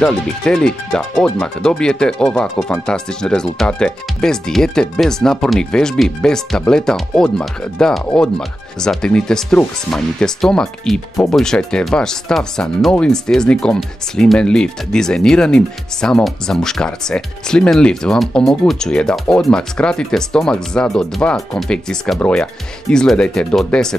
Da li bi htjeli da odmah dobijete ovako fantastične rezultate? Bez dijete, bez napornih vežbi, bez tableta, odmah, da, odmah. Zategnite struk, smanjite stomak i poboljšajte vaš stav sa novim steznikom Slim Lift, dizajniranim samo za muškarce. Slim Lift vam omogućuje da odmah skratite stomak za do dva konfekcijska broja. Izgledajte do 10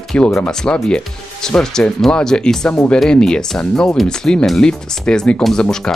kg slabije, čvršće, mlađe i samouverenije sa novim Slim Lift steznikom za muškarce.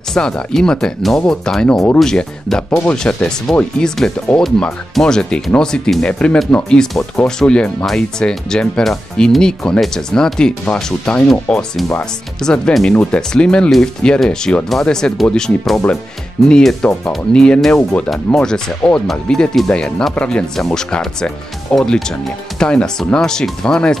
Sada imate novo tajno oružje da poboljšate svoj izgled odmah. Možete ih nositi neprimetno ispod košulje, majice, džempera i niko neće znati vašu tajnu osim vas. Za dve minute Slim Lift je rešio 20-godišnji problem. Nije topao, nije neugodan, može se odmah vidjeti da je napravljen za muškarce. Odličan je. Tajna su naših 12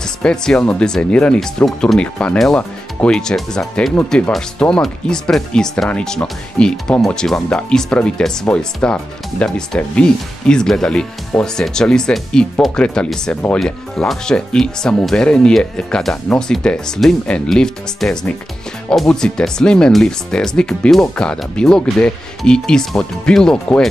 specijalno dizajniranih strukturnih panela koji će zategnuti vaš stomak ispred i stranično i pomoći vam da ispravite svoj stav, da biste vi izgledali, osjećali se i pokretali se bolje, lakše i samouverenije kada nosite Slim and Lift steznik. Obucite Slim and Lift steznik bilo kada, bilo gde i ispod bilo koje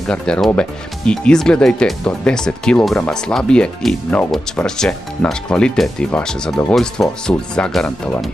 garderobe i izgledajte do 10 kg slabije i mnogo čvršće. Naš kvalitet i vaše zadovoljstvo su zagarantovani.